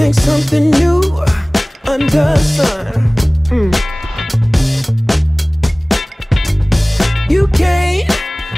think something new under sun. Mm. You can't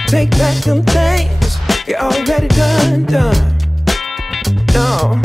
take back them things you already done, done. No.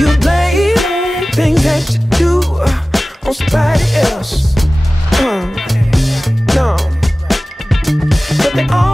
You blame things that you do on somebody else. Uh, no. But they all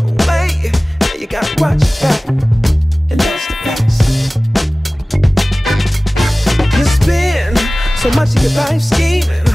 So much of your life scheming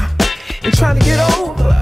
and trying to get over.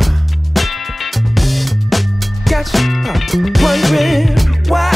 Got you uh, wondering why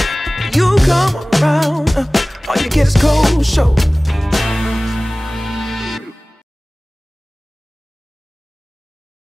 you come around. Uh, all you get is cold shoulder.